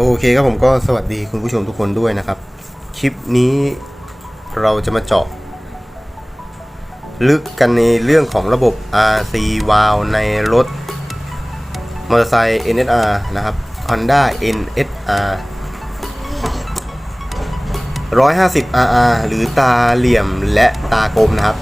โอเคครับผมก็สวัสดีคุณผู้ชมทุกคนด้วยนะครับ คลิปนี้เราจะมาเจาะ ลึกกันในเรื่องของระบบ RC valve ในรถมอเตอร์ไซค์ NSR นะครับ Honda NSR 150 RR หรือตาเหลี่ยมและตากลมนะครับ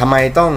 ทำไมต้อง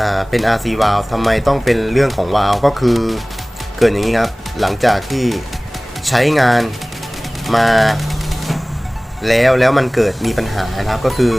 อ่าเป็น RC valve ทำไมต้องเป็นเรื่องของ valve ก็คือเกิดอย่างนี้ครับ หลังจากที่ใช้งานมาแล้วแล้วมันเกิดมีปัญหานะครับ ก็คือ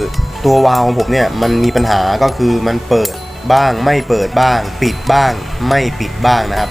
ตัววาล์วของผมเนี่ยมันมีปัญหาก็คือมันเปิดบ้างไม่เปิดบ้าง ปิดบ้าง ไม่ปิดบ้างนะครับ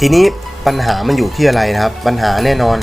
ทีนี้ปัญหามันอยู่ที่อะไรนะครับ ปัญหาแน่นอน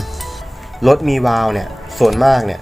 รถมีวาล์วเนี่ยส่วนมากเนี่ย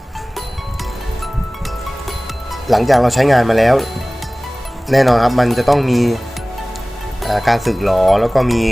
หลังจากเราใช้งานมาแล้ว แน่นอนครับมันจะต้องมีการสึกหรอแล้วก็มี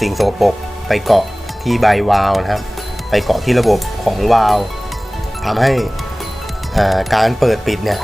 สิ่งโสโปรกไปเกาะที่ใบวาล์วนะครับ ไปเกาะที่ระบบของวาล์วทำให้การเปิดปิดเนี่ย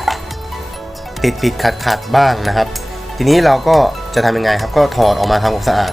ติดติดขัดขัดบ้างนะครับ ทีนี้เราก็จะทำยังไงครับก็ถอดออกมาทำความสะอาด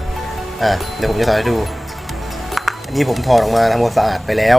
อ่าเดี๋ยวผมจะถอดให้ดู อันนี้ผมถอดออกมาทำความสะอาดไปแล้ว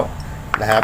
นะครับ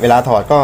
เวลาถอดก็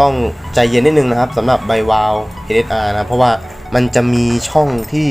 ต้องใจเย็นนิดนึงนะครับสำหรับใบวาล์ว HSR นะเพราะว่า มันจะมีช่องที่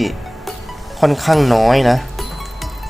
ค่อนข้างน้อยนะ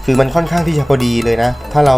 คือมันค่อนข้างที่จะพอดีเลยนะ ถ้าเรา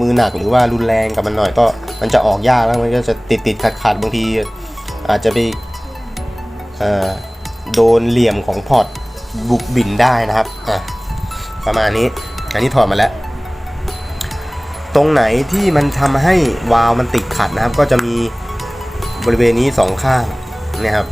มือหนักหรือว่ารุนแรงกับมันหน่อยก็มันจะออกยากแล้วมันก็จะติดติดขัดขัดบางที อาจจะไปโดนเหลี่ยมของพอร์ตบุกบินได้นะครับอะประมาณนี้อันนี้ถอดมาแล้ว ตรงไหนที่มันทำให้วาล์วมันติดขัดนะครับ ก็จะมีบริเวณนี้สองข้างนะครับ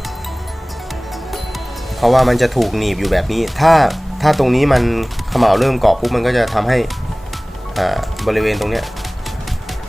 ราะว่ามันจะถูกหนีบอยู่แบบนี้ ถ้าถ้าตรงนี้มันเขม่าเริ่มเกาะปุ๊บมันก็จะทำให้อ่าบริเวณตรงเนี้ย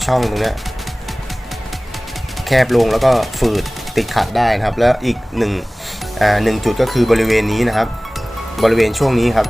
ช่องตรงเนี้ยแคบลงแล้วก็ฝืดติดขัดได้นะครับ แล้วอีกหนึ่งอ่าหนึ่งจุดก็คือบริเวณนี้นะครับ บริเวณช่วงนี้ครับ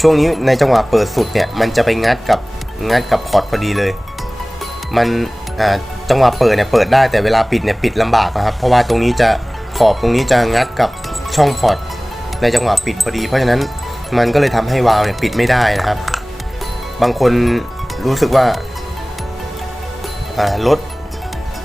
ช่วงนี้ในจังหวะเปิดสุดเนี่ยมันจะไปงัดกับงัดกับพอร์ตพอดีเลย มันอ่าจังหวะเปิดเนี่ยเปิดได้แต่เวลาปิดเนี่ยปิดลำบากนะครับ เพราะว่าตรงนี้จะขอบตรงนี้จะงัดกับ ช่องพอร์ตในจังหวะปิดพอดี เพราะฉะนั้นมันก็เลยทำให้วาล์วเนี่ยปิดไม่ได้นะครับ บางคนรู้สึกว่ารถ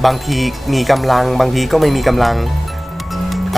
บางทีมีกำลัง บางทีก็ไม่มีกำลัง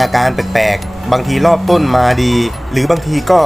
อาการแปลกๆ บางทีรอบต้นมาดี หรือบางทีก็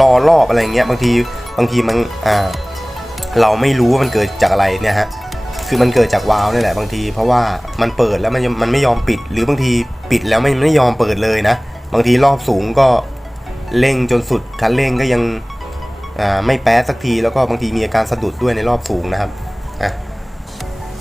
รอรอบอะไรเงี้ย บางทีบางทีมันอ่าเราไม่รู้ว่ามันเกิดจากอะไรเนี่ยฮะ คือมันเกิดจากวาล์วนี่แหละบางที เพราะว่ามันเปิดแล้วมันมันไม่ยอมปิด หรือบางทีปิดแล้วไม่ไม่ยอมเปิดเลยนะ บางทีรอบสูงก็เร่งจนสุดคันเร่งก็ยังอ่าไม่แป๊สักทีแล้วก็บางทีมีอาการสะดุดด้วยในรอบสูงนะครับอะ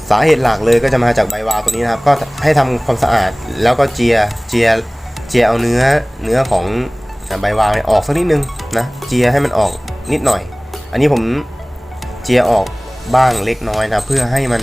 สาเหตุหลักเลยก็จะมาจากใบวาล์วตัวนี้นะครับ ก็ให้ทำความสะอาดแล้วก็เจียเจียเจียเอาเนื้อเนื้อของใบวาล์วออกสักนิดนึงนะเจียให้มันออกนิดหน่อย อันนี้ผมเจียออก บ้างเล็กน้อยนะเพื่อให้มัน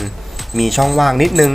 มีช่องว่างนิดนึง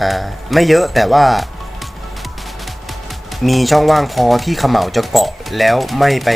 อ่าไม่เยอะแต่ว่า มีช่องว่างพอที่เขม่าจะเกาะแล้วไม่ไป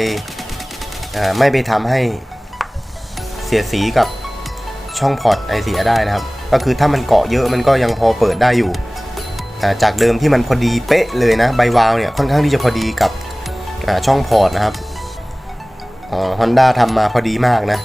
อ่าไม่ไปทำให้เสียสีกับช่องพอร์ตไอเสียได้นะครับ ก็คือถ้ามันเกาะเยอะมันก็ยังพอเปิดได้อยู่ จากเดิมที่มันพอดีเป๊ะเลยนะใบวาล์วเนี่ยค่อนข้างที่จะพอดีกับช่องพอร์ตนะครับฮอนด้าทำมาพอดีมากนะ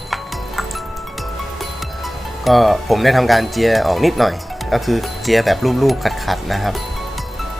ก็ผมได้ทำการเจียออกนิดหน่อย ก็คือเจียแบบรูปๆขัดๆนะครับ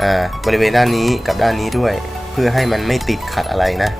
อ่าบริเวณด้านนี้กับด้านนี้ด้วย เพื่อให้มันไม่ติดขัดอะไรนะ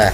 อะ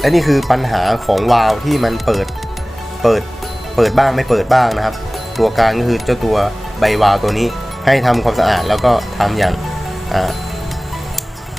และนี่คือปัญหาของวาล์วที่มันเปิดเปิดเปิดบ้างไม่เปิดบ้างนะครับ ตัวกลางก็คือเจ้าตัวใบวาล์วตัวนี้ให้ทำความสะอาดแล้วก็ทำอย่างอ่า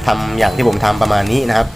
ทำอย่างที่ผมทำประมาณนี้นะครับ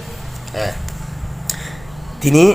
ทีนี้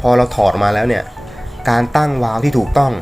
พอเราถอดมาแล้วเนี่ย การตั้งวาล์วที่ถูกต้อง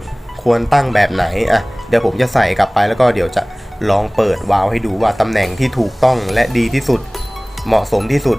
ควรตั้งแบบไหนอะเดี๋ยวผมจะใส่กลับไปแล้วก็เดี๋ยวจะลองเปิดวาล์วให้ดูว่าตำแหน่งที่ถูกต้องและดีที่สุดเหมาะสมที่สุด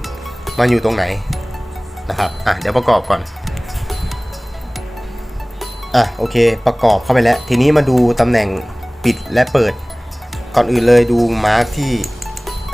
มันอยู่ตรงไหนนะครับอะเดี๋ยวประกอบก่อนอะโอเค ประกอบเข้าไปแล้ว ทีนี้มาดูตำแหน่งปิดและเปิด ก่อนอื่นเลยดูมาร์กที่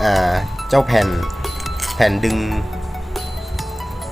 อ่าเจ้าแผ่นแผ่นดึง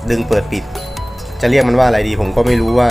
ดึงเปิดปิด จะเรียกมันว่าอะไรดี ผมก็ไม่รู้ว่า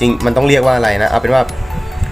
จริงมันต้องเรียกว่าอะไรนะ เอาเป็นว่า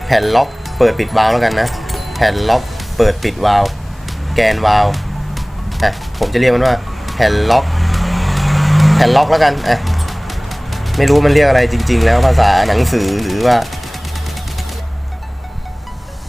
แผ่นล็อกเปิดปิดวาล์วแล้วกันนะ แผ่นล็อกเปิดปิดวาล์วแกนวาล์วอะผมจะเรียกมันว่าแผ่นล็อก แผ่นล็อกแล้วกันอะไม่รู้มันเรียกอะไรจริง ๆ แล้วภาษาหนังสือหรือว่า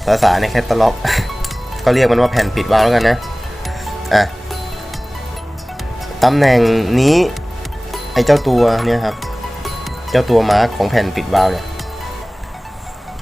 ภาษาในแคตตาล็อก ก็เรียกมันว่าแผ่นปิดวาล์วแล้วกันนะอะตำแหน่งนี้ไอ้เจ้าตัวเนี่ยครับ เจ้าตัวมาร์กของแผ่นปิดวาล์วเนี่ย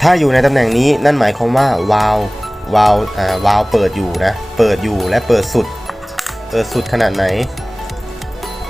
ถ้าอยู่ในตำแหน่งนี้นั่นหมายความว่าวาล์ววาล์วอ่าวาล์วเปิดอยู่นะ เปิดอยู่และเปิดสุด เปิดสุดขนาดไหน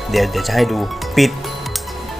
เดี๋ยวเดี๋ยวจะให้ดูปิด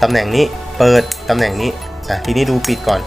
ตำแหน่งนี้เปิดตำแหน่งนี้อะทีนี้ดูปิดก่อน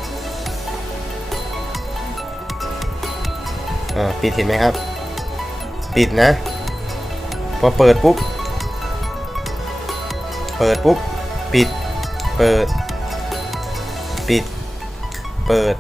อ่าปิดเห็นไหมครับ ปิดนะ พอเปิดปุ๊บ เปิดปุ๊บ ปิด เปิดปิด เปิด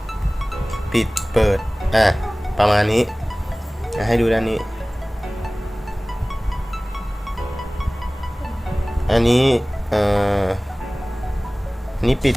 ปิดเปิด อะ ประมาณนี้อะให้ดูด้านนี้ อันนี้เอ่ออันนี้ปิด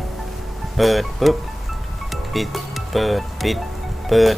เปิดปุ๊บ ปิด เปิด ปิด เปิด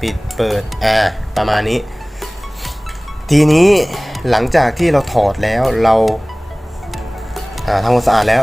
ปิด เปิด อ่า ประมาณนี้ ทีนี้หลังจากที่เราถอดแล้วเราอ่าทำความสะอาดแล้ว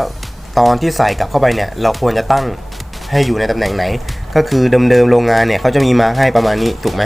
ตอนที่ใส่กลับเข้าไปเนี่ย เราควรจะตั้ง ให้อยู่ในตำแหน่งไหน ก็คือเดิมๆโรงงานเนี่ยเขาจะมีมาร์กให้ประมาณนี้ถูกไหม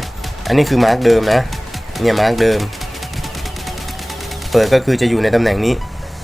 อันนี้คือมาร์กเดิมนะเนี่ยมาร์กเดิม เปิดก็คือจะอยู่ในตำแหน่งนี้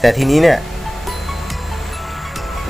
แต่ทีนี้เนี่ย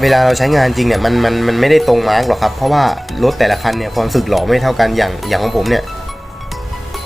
เวลาเราใช้งานจริงเนี่ยมันมันมันไม่ได้ตรงมาร์กหรอกครับ เพราะว่ารถแต่ละคันเนี่ยความสึกหล่อไม่เท่ากันอย่างอย่างของผมเนี่ย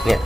เนี่ย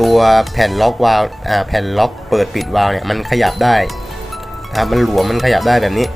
ตัวแผ่นล็อกวาล์วอ่าแผ่นล็อกเปิดปิดวาล์วเนี่ยมันขยับได้นะครับมันหลวมมันขยับได้แบบนี้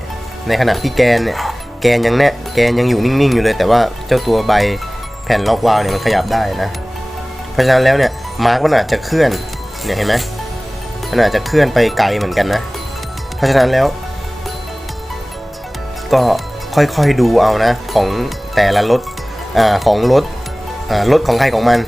ในขณะที่แกนเนี่ย แกนยังแน่แกนยังอยู่นิ่งๆอยู่เลย แต่ว่าเจ้าตัวใบแผ่นล็อกวาล์วเนี่ยมันขยับได้นะ เพราะฉะนั้นแล้วเนี่ยมาร์กมันอาจจะเคลื่อนเนี่ยเห็นไหมมันอาจจะเคลื่อนไปไกลเหมือนกันนะ เพราะฉะนั้นแล้ว ก็ค่อยๆดูเอานะ ของแต่ละรถอ่าของรถอ่ารถของใครของมัน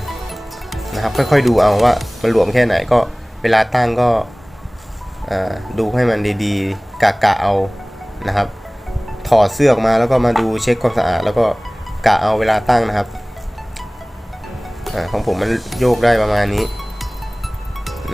นะครับ ค่อยๆดูเอาว่ามันหลวมแค่ไหนก็เวลาตั้งก็อ่าดูให้มันดีๆกะกะเอานะครับ ถอดเสื้อออกมาแล้วก็มาดูเช็คความสะอาด แล้วก็กะเอาเวลาตั้งนะครับอาของผมมันโยกได้ประมาณนี้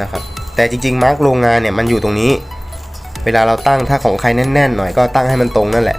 นะครับ แต่จริงๆมาร์กโรงงานเนี่ยมันอยู่ตรงนี้ เวลาเราตั้งถ้าของใครแน่นๆหน่อยก็ตั้งให้มันตรงนั่นแหละ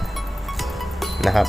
นะครับ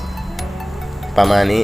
ประมาณนี้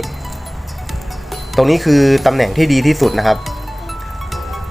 ตรงนี้คือตำแหน่งที่ดีที่สุดนะครับ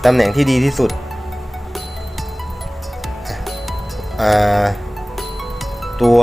ตำแหน่งที่ดีที่สุดตัว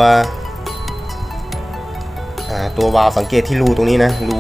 ตัววาล์วสังเกตที่รูตรงนี้นะรู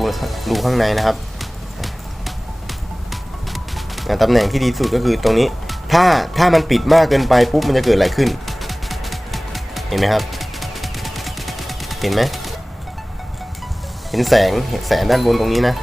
รูข้างในนะครับตำแหน่งที่ดีสุดก็คือตรงนี้ ถ้าถ้ามันปิดมากเกินไปปุ๊บมันจะเกิดอะไรขึ้น เห็นไหมครับ เห็นไหมเห็นแสงเห็นแสงด้านบนตรงนี้นะ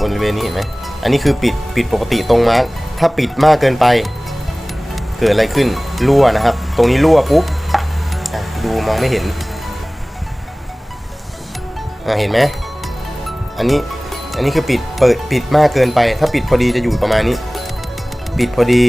บริเวณนี้เห็นไหมอันนี้คือปิดปิดปกติตรงมาร์กถ้าปิดมากเกินไป เกิดอะไรขึ้นรั่วนะครับ ตรงนี้รั่วปุ๊บดูมองไม่เห็น อะเห็นไหมอันนี้อันนี้คือปิดเปิดปิดมากเกินไป ถ้าปิดพอดีจะอยู่ประมาณนี้ ปิดพอดี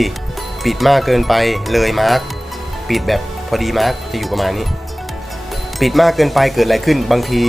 ปิดมากเกินไปเลยมาร์กปิดแบบพอดีมาร์กจะอยู่ประมาณนี้ ปิดมากเกินไปเกิดอะไรขึ้น บางที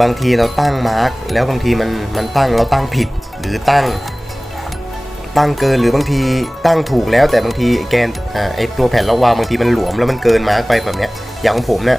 บางทีเราตั้งมาร์กแล้วบางทีมันมันตั้งเราตั้งผิดหรือตั้ง ตั้งเกินหรือบางทีตั้งถูกแล้วแต่บางทีแกนอ่าไอตัวแผ่นล็อกวาวบางทีมันหลวมแล้วมันเกินมาร์กไปแบบเนี้ยอย่างของผมเนี่ย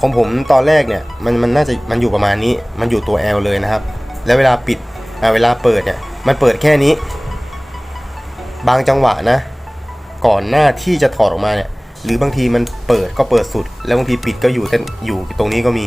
ของผมตอนแรกเนี่ยมันมันน่าจะมันอยู่ประมาณนี้ มันอยู่ตัว L เลยนะครับ แล้วเวลาปิดอ่าเวลาเปิดเนี่ยมันเปิดแค่นี้ บางจังหวะนะ ก่อนหน้าที่จะถอดออกมาเนี่ย หรือบางทีมันเปิดก็เปิดสุด แล้วบางทีปิดก็อยู่เต้นอยู่ตรงนี้ก็มี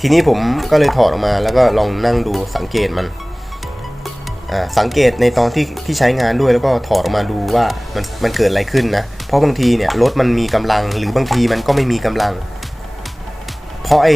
ทีนี้ผมก็เลยถอดออกมา แล้วก็ลองนั่งดูสังเกตมันอ่าสังเกตในตอนที่ที่ใช้งานด้วยแล้วก็ถอดออกมาดูว่ามันมันเกิดอะไรขึ้นนะ ราะบางทีเนี่ยรถมันมีกำลังหรือบางทีมันก็ไม่มีกำลัง เพราะไอ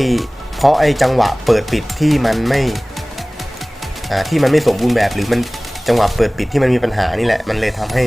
เพราะไอจังหวะเปิดปิดที่มันไม่อ่าที่มันไม่สมบูรณ์แบบหรือมันจังหวะเปิดปิดที่มันมีปัญหานี่แหละ มันเลยทำให้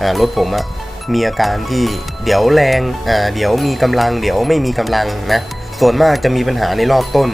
อ่ารถผมอะมีอาการที่เดี๋ยวแรงอ่าเดี๋ยวมีกำลัง เดี๋ยวไม่มีกำลังนะส่วนมากจะมีปัญหาในรอบต้น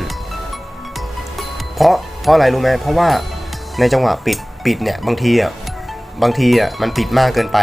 เพราะเพราะอะไรรู้ไหมเพราะว่าในจังหวะปิดปิดเนี่ยบางทีอะบางทีอะมันปิดมากเกินไป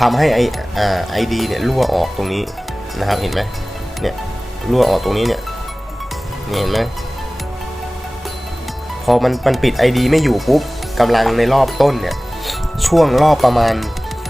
ทำให้ไออ่าไอดีเนี่ยรั่วออกตรงนี้นะครับเห็นไหมเนี่ยรั่วออกตรงนี้เนี่ยนี่เห็นไหมพอมันมันปิด ID ไม่อยู่ปุ๊บกำลังในรอบต้นเนี่ยช่วงรอบประมาณ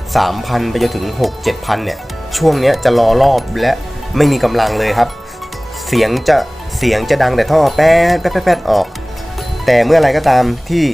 3,000 ไปจนถึง 6 7,000เนี่ยช่วงเนี้ยจะรอรอบและไม่มีกำลังเลยครับ เสียงจะเสียงจะดังแต่ท่อแป๊ดแป๊ดแป๊ดแป๊ดออก แต่เมื่อไรก็ตามที่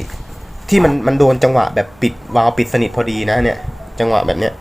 ที่มันมันโดนจังหวะแบบปิดวาล์วปิดสนิทพอดีนะเนี่ยจังหวะแบบเนี้ย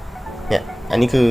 อันนี้คือ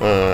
เออ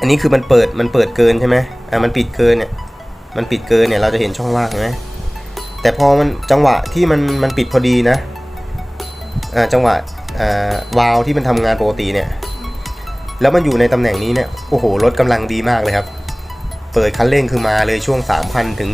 อันนี้คือมันเปิดมันเปิดเกินใช่ไหมอ่ามันปิดเกินเนี่ย มันปิดเกินเนี่ยเราจะเห็นช่องว่างเห็นไหมแต่พอมันจังหวะที่มันมันปิดพอดีนะอ่าจังหวะอ่าวาล์วที่มันทำงานปกติเนี่ย แล้วมันอยู่ในตำแหน่งนี้เนี่ยโอ้โหรถกำลังดีมากเลยครับ เปิดคันเร่งคือมาเลยช่วง 3,000 ถึง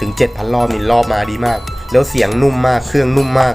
ถึง 7,000 รอบนี่รอบมาดีมาก แล้วเสียงนุ่มมากเครื่องนุ่มมาก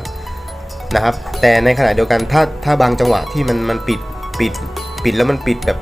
นะครับ แต่ในขณะเดียวกันถ้าถ้าบางจังหวะที่มันมันปิดปิดปิดแล้วมันปิดแบบ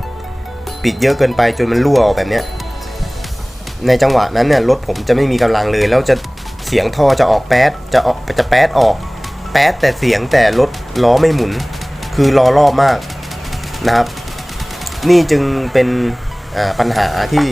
ปิดเยอะเกินไปจนมันรั่วออกแบบเนี้ยในจังหวะนั้นเนี่ยรถผมจะไม่มีกำลังเลย แล้วจะเสียงท่อจะออกแป๊ดจะออกจะแป๊ดออกแป๊ดแต่เสียงแต่รถล้อไม่หมุน คือรอรอบมากนะครับ นี่จึงเป็นปัญหาที่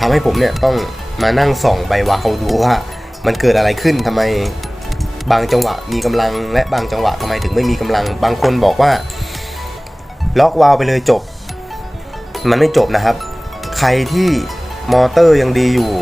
ทำให้ผมเนี่ยต้องมานั่งส่องใบวาวดูว่ามันเกิดอะไรขึ้นทำไม บางจังหวะมีกำลังและบางจังหวะทำไมถึงไม่มีกำลัง บางคนบอกว่า ล็อกวาล์วไปเลยจบ มันไม่จบนะครับ ใครที่มอเตอร์ยังดีอยู่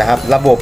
นะครับ ระบบ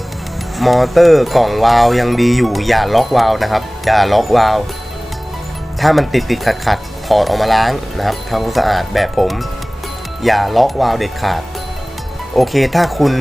มอเตอร์กล่องวาล์วยังดีอยู่ อย่าล็อกวาล์วนะครับ อย่าล็อกวาล์วถ้ามันติดติดขัดขัดถอดออกมาล้างนะครับทำความสะอาดแบบผม อย่าล็อกวาล์วเด็ดขาด โอเคถ้าคุณ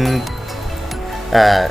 อ่า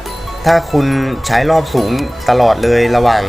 ถ้าคุณใช้รอบสูงตลอดเลยระหว่าง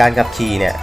การขับขี่เนี่ย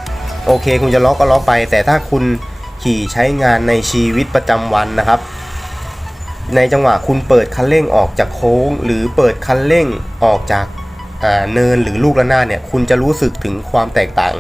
โอเค คุณจะล็อกก็ล็อกไป แต่ถ้าคุณขี่ใช้งานในชีวิตประจำวันนะครับ ในจังหวะคุณเปิดคันเร่งออกจากโค้ง หรือเปิดคันเร่งออกจากาเนินหรือลูกระนาดเนี่ยคุณจะรู้สึกถึงความแตกต่าง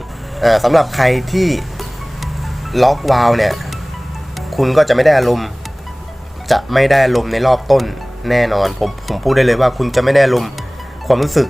าสำหรับใครที่ล็อกวาล์วเนี่ยคุณก็จะไม่ได้อารมณ์จะไม่ได้ลมณ์ในรอบต้นแน่นอนผมผมพูดได้เลยว่าคุณจะไม่ได้ลมณ์ ความรู้สึก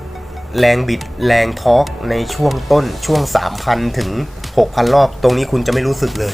แรงบิดแรงทอร์กในช่วงต้นช่วง 3,000 ถึง 6,000 รอบ ตรงนี้คุณจะไม่รู้สึกเลย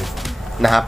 นะครับ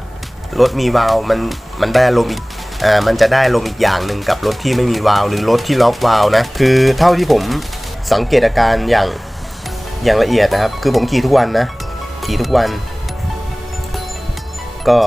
รถมีวาล์วมันมันได้ลมอีกอ่ามันจะได้ลมอีกอย่างหนึ่งกับรถที่ไม่มีวาล์วหรือรถที่ล็อกวาล์วนะ คือเท่าที่ผมสังเกตอาการอย่างอย่างละเอียดนะครับ คือผมขี่ทุกวันนะ ขี่ทุกวัน ก็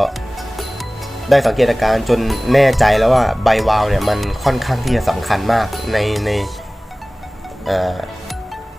ได้สังเกตอาการจนแน่ใจแล้วว่าใบวาล์วเนี่ยมันค่อนข้างที่จะสำคัญมากในใน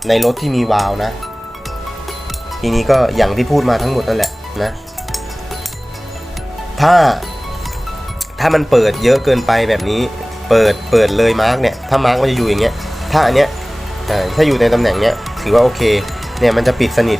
ในรถที่มีวาล์วนะ ทีนี้ก็อย่างที่พูดมาทั้งหมดนั่นแหละนะ ถ้าถ้ามันเปิดเยอะเกินไปแบบนี้ เปิดเปิดเลยมาร์กเนี่ย ถ้ามาร์กมันจะอยู่อย่างเงี้ย ถ้าอันเนี้ยถ้าอยู่ในตำแหน่งเนี้ยถือว่าโอเค เนี่ยมันจะปิดสนิท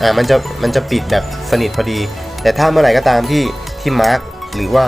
อ่ามันจะมันจะปิดแบบสนิทพอดี แต่ถ้าเมื่อไหร่ก็ตามที่ที่มาร์กหรือว่า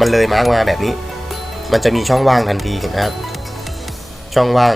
มันเลยมาร์กมาแบบนี้ มันจะมีช่องว่างทันทีเห็นไหมครับ ช่องว่าง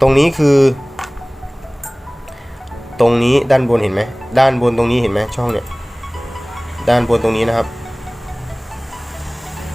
ตรงนี้คือ ตรงนี้ด้านบนเห็นไหมด้านบนตรงนี้เห็นไหมช่องเนี่ย ด้านบนตรงนี้นะครับ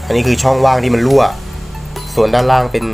อันนี้คือช่องว่างที่มันรั่ว ส่วนด้านล่างเป็น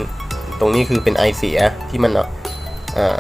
ตรงนี้คือเป็นไอเสียที่มันอ่อ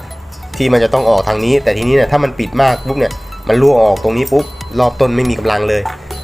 ที่มันจะต้องออกทางนี้ แต่ทีนี้เนี่ยถ้ามันปิดมากปุ๊บเนี่ยมันรั่วออกตรงนี้ปุ๊บรอบต้นไม่มีกำลังเลย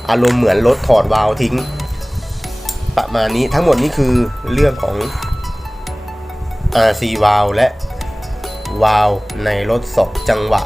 อารมณ์เหมือนรถถอดวาล์วทิ้ง ประมาณนี้ทั้งหมดนี้คือเรื่องของ RC วาล์วและวาล์วในรถสองจังหวะ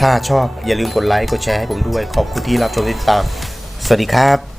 ถ้าชอบอย่าลืมกดไลค์กดแชร์ให้ผมด้วย ขอบคุณที่รับชมติดตาม สวัสดีครับ